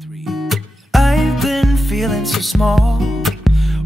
three. I've been feeling so small.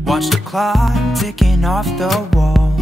Watch the clock ticking off the wall.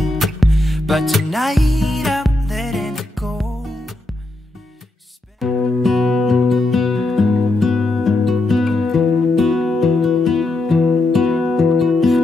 But tonight I'm letting it go.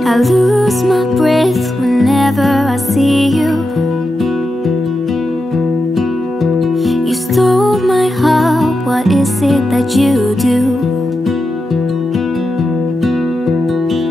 I lose my breath whenever do?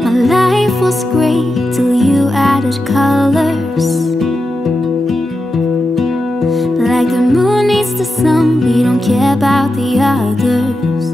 My life was great till you added colors. Like the moon needs the sun, we don't care about the others.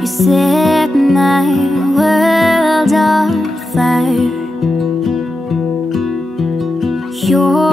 You set my world on fire. You're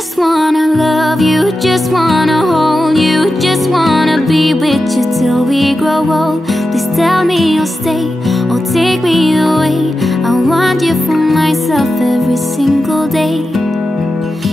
just wanna love you, just wanna hold you, just wanna be with you till we grow old. Please tell me you'll stay or take me away. I want you for myself every single day.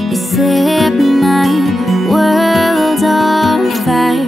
You set my world on fire.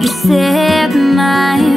You set my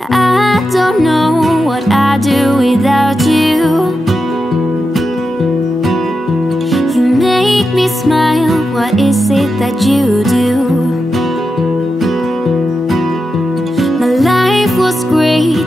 I don't know what I'd do without you. You make me smile. What is it that you do? My life was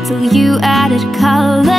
till you added colors.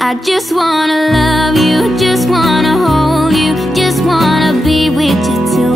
I just wanna love you, just wanna hold you, just wanna be with you till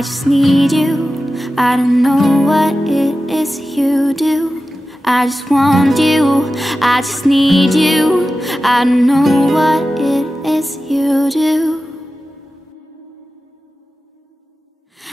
I just need you. I don't know what it is you do. I just want you, I just need you. I don't know what it is you do.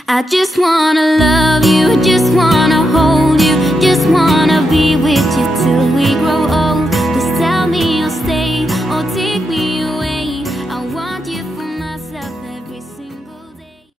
I just wanna love you,